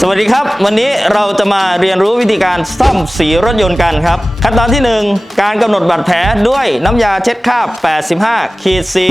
สวัสดีครับ วันนี้เราจะมาเรียนรู้วิธีการซ่อมสีรถยนต์กันครับ ขั้นตอนที่ 1 การกำหนดบาดแผลด้วยน้ำยาเช็ดคราบ 85ขีดซี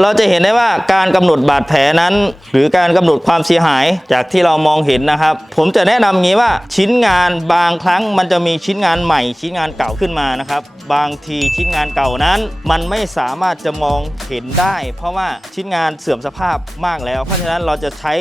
เราจะเห็นได้ว่าการกำหนดบาดแผลนั้น หรือการกำหนดความเสียหายจากที่เรามองเห็นนะครับ ผมจะแนะนำงี้ว่าชิ้นงานบางครั้งมันจะมีชิ้นงานใหม่ ชิ้นงานเก่าขึ้นมานะครับ บางทีชิ้นงานเก่านั้น มันไม่สามารถจะมองเห็นได้ เพราะว่าชิ้นงานเสื่อมสภาพมากแล้ว เพราะฉะนั้นเราจะใช้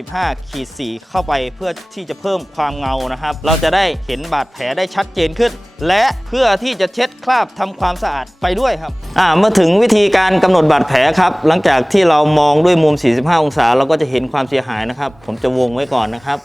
85ขีดสีเข้าไปเพื่อที่จะเพิ่มความเงานะครับ เราจะได้เห็นบาดแผลได้ชัดเจนขึ้น และเพื่อที่จะเช็ดคราบทำความสะอาดไปด้วยครับอ่าเมื่อถึงวิธีการกำหนดบาดแผลครับ หลังจากที่เรามองด้วยมุม 45 องศา เราก็จะเห็นความเสียหายนะครับ ผมจะวงไว้ก่อนนะครับ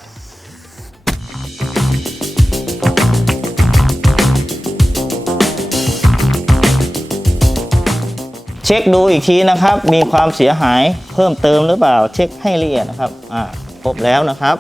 เช็คดูอีกทีนะครับ มีความเสียหายเพิ่มเติมหรือเปล่า เช็คให้ละเอียดนะครับอ่าครบแล้วนะครับ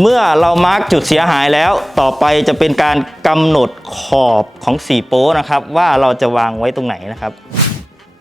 เมื่อเรามาร์กจุดเสียหายแล้ว ต่อไปจะเป็นการกำหนดขอบของสีโป้นะครับ ว่าเราจะวางไว้ตรงไหนนะครับ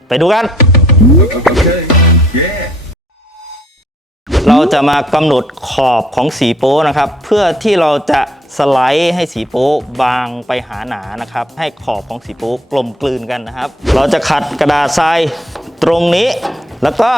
ไปดูกัน Okay. Yeah. เราจะมากำหนดขอบของสีโป้นะครับ เพื่อที่เราจะสไลด์ให้สีโป้บางไปหาหนานะครับ ให้ขอบของสีโป้กลมกลืนกันนะครับ เราจะขัดกระดาษทรายตรงนี้ แล้วก็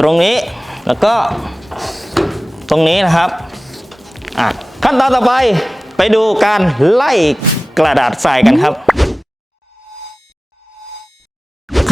ตรงนี้แล้วก็ ตรงนี้นะครับขั้นตอนต่อไปไปดูการไล่กระดาษทรายกันครับ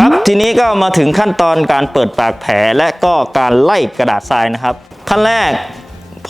ครับทีนี้ก็มาถึงขั้นตอนการเปิดปากแผลและก็การไล่กระดาษทรายนะครับ ขั้นแรก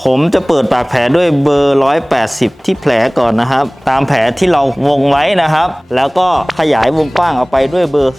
ผมจะเปิดปากแผลด้วยเบอร์ 180 ที่แผลก่อนนะครับ ตามแผลที่เราวงไว้นะครับ แล้วก็ขยายวงกว้างออกไปด้วยเบอร์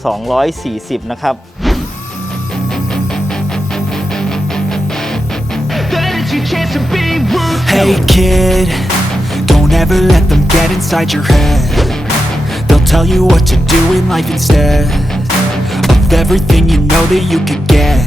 240 นะครับ Hey kid, don't ever let them get inside your head. They'll tell you what to do in life instead of everything you know that you could get.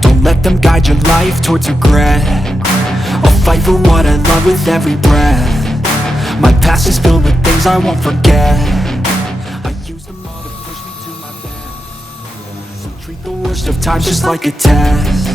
Don't let them guide your life towards regret. I'll fight for what I love with every breath. My past is filled with things I won't forget. I use them all to push me to my best. So treat the worst of times just like a test.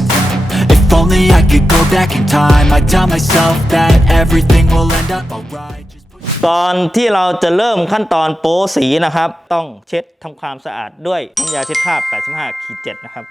If only I could go back in time I'd tell myself that everything will end up alright ตอนที่เราจะเริ่มขั้นตอนโป๊สีนะครับ ต้องเช็ดทำความสะอาดด้วยน้ำยาเช็ดคราบ 85ขีด7นะครับ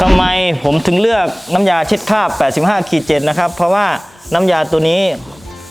ทำไมผมถึงเลือกน้ำยาเช็ดคราบ 85ขีด7นะครับ เพราะว่าน้ำยาตัวนี้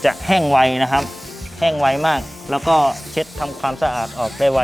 จะแห้งไวนะครับ แห้งไวมาก แล้วก็เช็ดทำความสะอาดออกได้ไว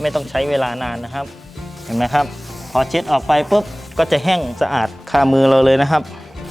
ไม่ต้องใช้เวลานานนะครับ เห็นไหมครับ พอเช็ดออกไปปุ๊บก็จะแห้งสะอาดคามือเราเลยนะครับ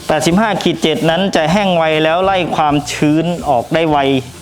85ขีด7นั้นจะแห้งไวแล้วไล่ความชื้นออกได้ไว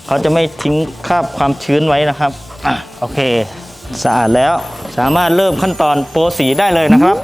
เขาจะไม่ทิ้งคราบความชื้นไว้นะครับอะโอเค สะอาดแล้วสามารถเริ่มขั้นตอนโปรสีได้เลยนะครับ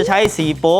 จะใช้สีโป๊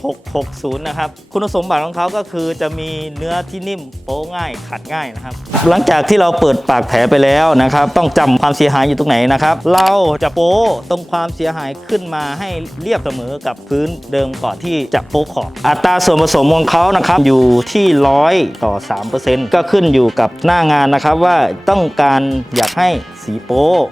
83660 นะครับ คุณสมบัติของเขาก็คือจะมีเนื้อที่นิ่มโป๊ง่ายขัดง่ายนะครับ หลังจากที่เราเปิดปากแผลไปแล้วนะครับ ต้องจำความเสียหายอยู่ตรงไหนนะครับ เราจะโป๊ตรงความเสียหายขึ้นมาให้เรียบเสมอกับพื้นเดิมก่อนที่จะโป๊ขอบ อัตราส่วนผสมของเขานะครับอยู่ที่100ต่อ 3%ก็ขึ้นอยู่กับหน้างานนะครับว่าต้องการอยากให้ สีโป๊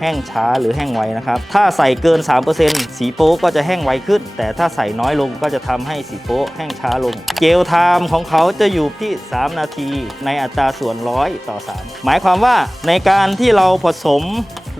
แห้งช้าหรือแห้งไวนะครับ ถ้าใส่เกิน 3%สีโป๊ก็จะแห้งไวขึ้น แต่ถ้าใส่น้อยลงก็จะทำให้สีโป๊แห้งช้าลง เจลไทม์ของเขาจะอยู่ที่ 3 นาทีในอัตราส่วน 100 ต่อ 3 หมายความว่าในการที่เราผสม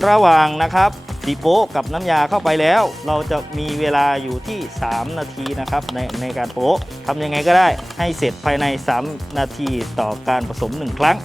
ระหว่างนะครับสีโป๊กับน้ำยาเข้าไปแล้ว เราจะมีเวลาอยู่ที่ 3 นาทีนะครับในในการโป๊ทำยังไงก็ได้ให้เสร็จภายใน 3 นาทีต่อการผสม 1 ครั้ง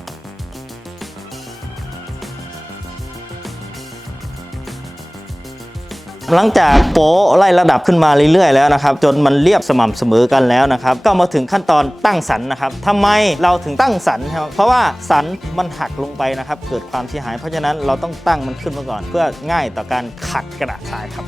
หลังจากโป๊ะไล่ระดับขึ้นมาเรื่อยๆแล้วนะครับ จนมันเรียบสม่ำเสมอกันแล้วนะครับ ก็มาถึงขั้นตอนตั้งสันนะครับทำไมเราถึงตั้งสันครับเพราะว่าสันมันหักลงไปนะครับ เกิดความเสียหาย เพราะฉะนั้นเราต้องตั้งมันขึ้นมาก่อน เพื่อง่ายต่อการขัดกระดาษทรายครับ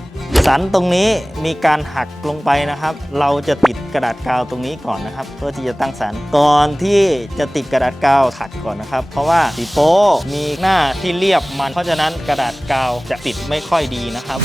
สันตรงนี้มีการหักลงไปนะครับ เราจะติดกระดาษกาวตรงนี้ก่อนนะครับ เพื่อที่จะตั้งสันก่อนที่จะติดกระดาษกาวขัดก่อนนะครับ เพราะว่าสีโป๊มีหน้าที่เรียบมัน เพราะฉะนั้นกระดาษกาวจะติดไม่ค่อยดีนะครับ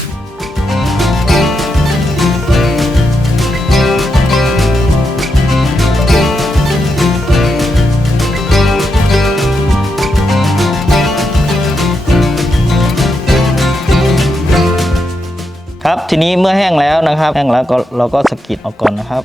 ทีนี้เมื่อแห้งแล้วนะครับ แห้งแล้วก็เราก็สกิดออกก่อนนะครับ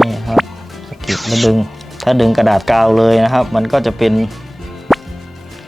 นี่ครับสกิดแล้วดึง ถ้าดึงกระดาษกาวเลยนะครับ มันก็จะเป็น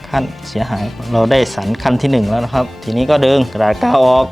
ขั้นเสียหายเราได้สันขั้นที่หนึ่งแล้วนะครับ ทีนี้ก็ดึงกระดาษกาวออก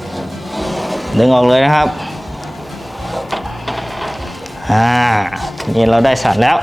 ดึงออกเลยนะครับอ่านี้เราได้สันแล้ว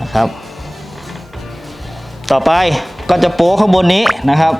นะครับ ต่อไปก็จะโป๊ข้างบนนี้นะครับ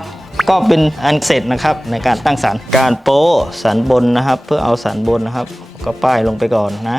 ก็เป็นอันเสร็จนะครับในการตั้งสันการโป๊สันบนนะครับ เพื่อเอาสันบนนะครับ ก็ป้ายลงไปก่อนนะ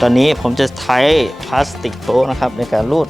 ตอนนี้ผมจะใช้พลาสติกโป๊นะครับในการรูด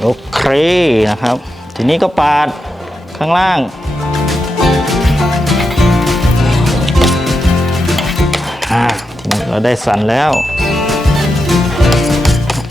โอเคนะครับ ทีนี้ก็ปาดข้างล่าง อ่าทีนี้เราได้สันแล้ว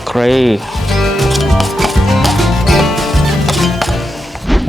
เค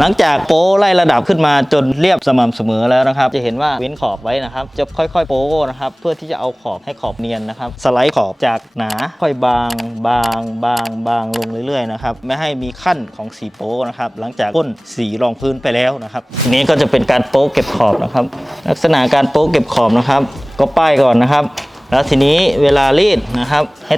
หลังจากโป้ไล่ระดับขึ้นมาจนเรียบสม่ำเสมอแล้วนะครับ จะเห็นว่าเว้นขอบไว้นะครับ จะค่อยๆโป้นะครับเพื่อที่จะเอาขอบให้ขอบเนียนนะครับ สไลด์ขอบจากหนาค่อยบางบางบางบางลงเรื่อยๆนะครับไม่ให้มีขั้นของสีโป้นะครับหลังจากพ่นสีรองพื้นไปแล้วนะครับทีนี้ก็จะเป็นการโป้เก็บขอบนะครับ ลักษณะการโป้เก็บขอบนะครับ ก็ป้ายก่อนนะครับ แล้วทีนี้เวลารีดนะครับ ให้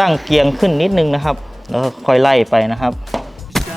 ตั้งเกียงขึ้นนิดนึงนะครับ แล้วก็ค่อยไล่ไปนะครับ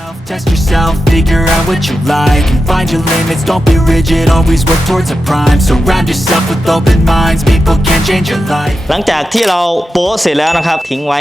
yourself, Test yourself, figure out what you like And find your limits, don't be rigid Always work towards a prime Surround yourself with open minds People can change your life หลังจากที่เราโป๊ะเสร็จแล้วนะครับ ทิ้งไว้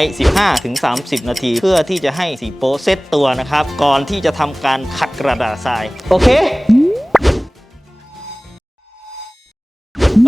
15-30 นาที เพื่อที่จะให้สีโป๊ะเซตตัวนะครับ ก่อนที่จะทำการขัดกระดาษทราย โอเค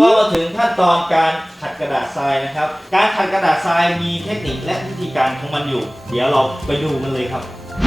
ก็มาถึงขั้นตอนการขัดกระดาษทรายนะครับ การขัดกระดาษทรายมีเทคนิคและวิธีการของมันอยู่ เดี๋ยวเราไปดูกันเลยครับ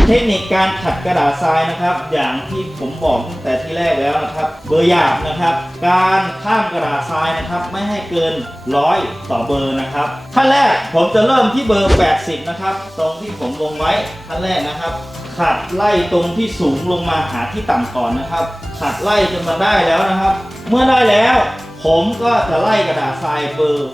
เทคนิคการขัดกระดาษทรายนะครับ อย่างที่ผมบอกตั้งแต่ที่แรกแล้วนะครับ เบอร์หยาบนะครับ การข้ามกระดาษทรายนะครับ ไม่ให้เกินร้อยต่อเบอร์นะครับขั้นแรกผมจะเริ่มที่เบอร์ 80 นะครับ ตรงที่ผมวงไว้ขั้นแรกนะครับขัดไล่ตรงที่สูงลงมาหาที่ต่ำก่อนนะครับขัดไล่จนมาได้แล้วนะครับ เมื่อได้แล้ว ผมก็จะไล่กระดาษทรายเบอร์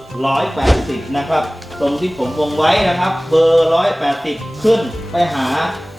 180 นะครับ ตรงที่ผมวงไว้นะครับ เบอร์ 180 ขึ้นไปหา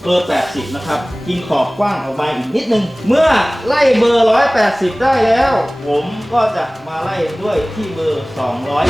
เบอร์ 80 นะครับ กินขอบกว้างออกไปอีกนิดนึง เมื่อไล่เบอร์ 180 ได้แล้ว ผมก็จะมาไล่ด้วยที่เบอร์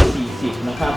240 นะครับ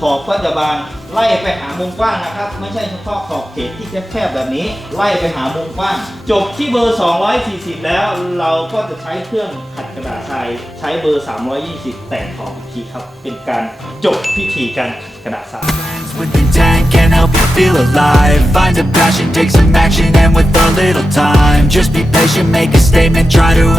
ขอบก็จะบางไล่ไปหามุมกว้างนะครับ ไม่ใช่เฉพาะขอบเขตที่แคบๆแบบนี้ ไล่ไปหามุมกว้าง จบที่เบอร์ 240 แล้วเราก็จะใช้เครื่องขัดกระดาษทรายใช้เบอร์ 320 แต่งขอบอีกทีครับ เป็นการจบพิธีการขัดกระดาษทราย with intent can help you feel alive Find a passion, take some action And with a little time Just be patient, make a statement Try to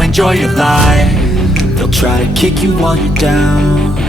enjoy your life They'll try to kick you while you're down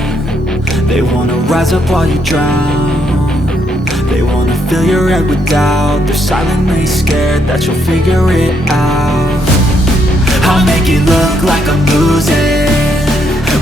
They wanna rise up while you drown They wanna fill your head with doubt They're silently scared that you'll figure it out I'll make it look like I'm losing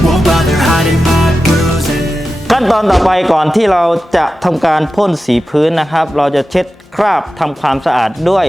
Won't bother hiding my bruises ขั้นตอนต่อไปก่อนที่เราจะทำการพ่นสีพื้นนะครับ เราจะเช็ดคราบทำความสะอาดด้วย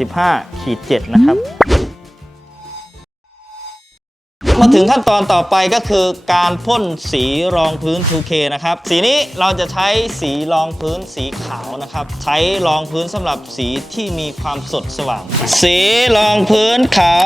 85ขีด7นะครับ มาถึงขั้นตอนต่อไปก็คือการพ่นสีรองพื้น 2K นะครับ สีนี้เราจะใช้สีรองพื้นสีขาวนะครับ ใช้รองพื้นสำหรับสีที่มีความสดสว่าง สีรองพื้นขาว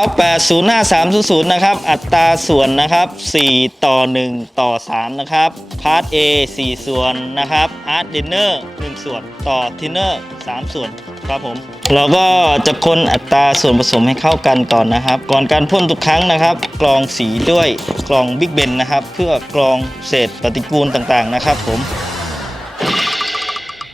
805300 นะครับ อัตราส่วนนะครับ 4 ต่อ 1 ต่อ 3 นะครับ พาร์ท A 4 ส่วนนะครับอาร์ตดินเนอร์1ส่วนต่อทินเนอร์3ส่วน ครับผมเราก็จะคนอัตราส่วนผสมให้เข้ากันก่อนนะครับ ก่อนการพ่นทุกครั้งนะครับ กรองสีด้วยกรองบิ๊กเบนนะครับ เพื่อกรองเศษปฏิกูลต่างๆนะครับผม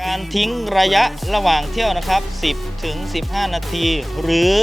การทิ้งระยะระหว่างเที่ยวนะครับ 10ถึง15 นาที หรือ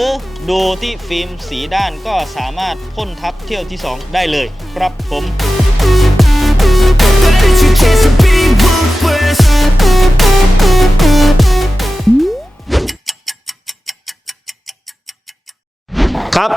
ดูที่ฟิล์มสีด้านก็สามารถพ่นทับเที่ยวที่ 2 ได้เลย ครับผม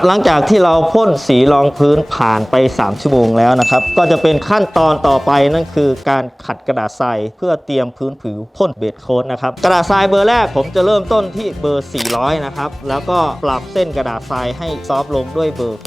หลังจากที่เราพ่นสีรองพื้นผ่านไป 3 ชั่วโมงแล้วนะครับ ก็จะเป็นขั้นตอนต่อไปนั่นคือการขัดกระดาษทรายเพื่อเตรียมพื้นผิวพ่นเบสโค้ดนะครับกระดาษทรายเบอร์แรกผมจะเริ่มต้นที่เบอร์ 400 นะครับ แล้วก็ปรับเส้นกระดาษทรายให้ซอฟลงด้วยเบอร์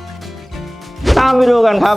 600 ตามไปดูกันครับ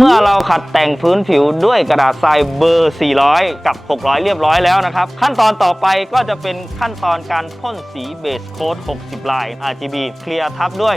เมื่อเราขัดแต่งพื้นผิวด้วยกระดาษทรายเบอร์ 400 กับ 600 เรียบร้อยแล้วนะครับ ขั้นตอนต่อไปก็จะเป็นขั้นตอนการพ่นสีเบสโค้ด 60 ลาย RGB เคลียร์ทับด้วย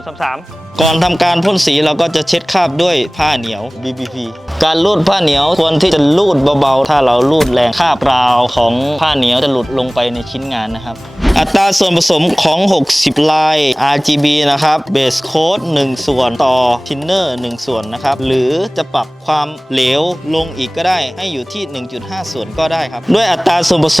458033 ก่อนทำการพ่นสีเราก็จะเช็ดคราบด้วยผ้าเหนียว BBP การลูดผ้าเหนียวควรที่จะลูดเบาๆ ถ้าเราลูดแรงคราบราวของผ้าเหนียวจะหลุดลงไปในชิ้นงานนะครับ อัตราส่วนผสมของ 60 ลาย RGB นะครับเบสโค้ด1ส่วนต่อทินเนอร์1ส่วนนะครับ หรือจะปรับความเหลวลงอีกก็ได้ให้อยู่ที่ 1.5 ส่วนก็ได้ครับ ด้วยอัตราส่วนผส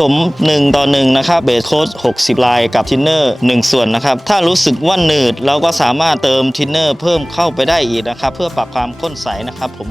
ม 1 ต่อ 1 นะครับเบสโค้ด60 ลายกับทินเนอร์1ส่วนนะครับ ถ้ารู้สึกว่าหนืดเราก็สามารถเติมทินเนอร์เพิ่มเข้าไปได้อีกนะครับ เพื่อปรับความข้นใสนะครับผม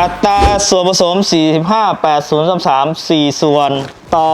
อัตราส่วนผสม 45 80 33 4 ส่วน ต่อ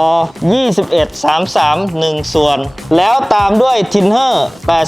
21 33 1 ส่วน แล้วตามด้วยทินเนอร์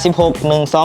86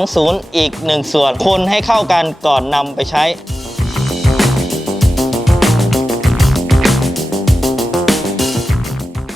120 อีก 1 ส่วน คนให้เข้ากันก่อนนำไปใช้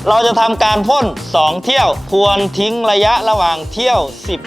เราจะทำการพ่น 2 เที่ยว ควรทิ้งระยะระหว่างเที่ยว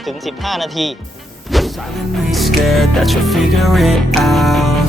10-15 นาที Silently scared that you'll figure it out.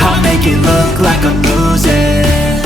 I'll make it look like I'm losing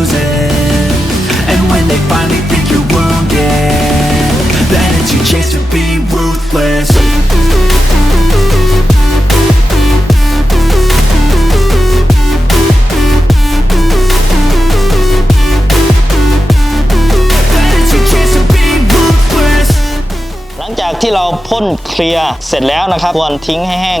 ลียร์เสร็จแล้วนะครับควรทิ้งให้แห้ง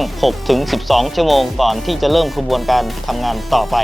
6-12 ชั่วโมงก่อนที่จะเริ่มกระบวนการทำงานต่อไป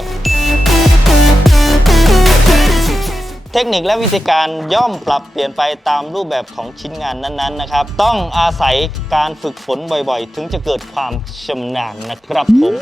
เทคนิคและวิธีการย่อมปรับเปลี่ยนไปตามรูปแบบของชิ้นงานนั้นๆนะครับ ต้องอาศัยการฝึกฝนบ่อยๆ ถึงจะเกิดความชำนาญนะครับผม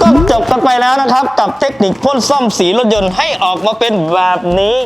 ก็จบกันไปแล้วนะครับ กับเทคนิคพ่นซ่อมสีรถยนต์ให้ออกมาเป็นแบบนี้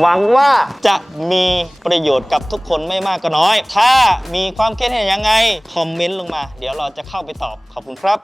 หวังว่าจะมีประโยชน์กับทุกคนไม่มากก็น้อย ถ้ามีความคิดเห็นยังไง คอมเมนต์ลงมา เดี๋ยวเราจะเข้าไปตอบขอบคุณครับ